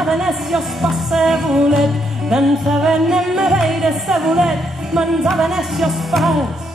Tavenes jos passevulet, men tavenem reides sevulet, men tavenes jos pahes.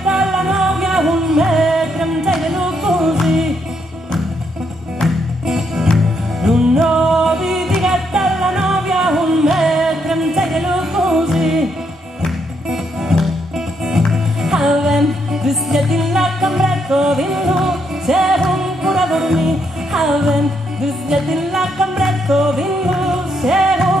por mí. I've been there's nothing like a breath of emotion.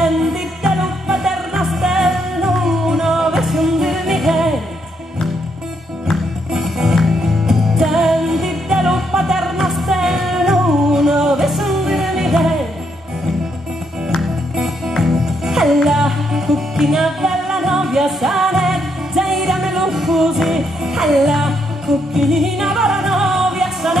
てハラコキナバラのビアサネ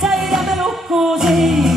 タイラメロコジ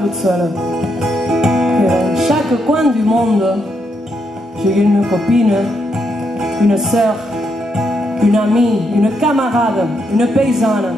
toute seule. chaque coin du monde, j'ai une copine, une sœur, une amie, une camarade, une paysanne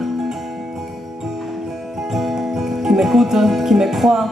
qui m'écoute, qui me croit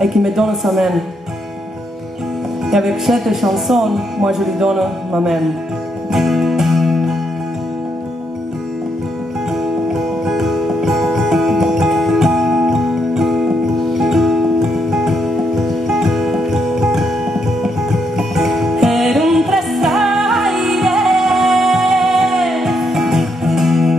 et qui me donne sa main. Et avec cette chanson, moi je lui donne ma main.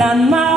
la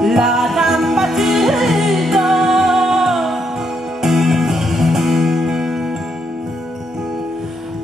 la gambatita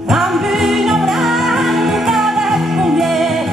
bambino branca del pugnè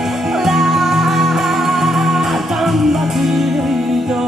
la gambatita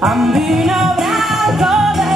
bambino branco del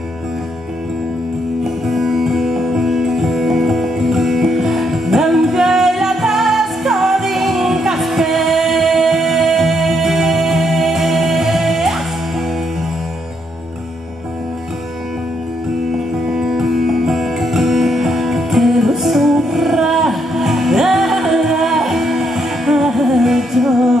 Oh.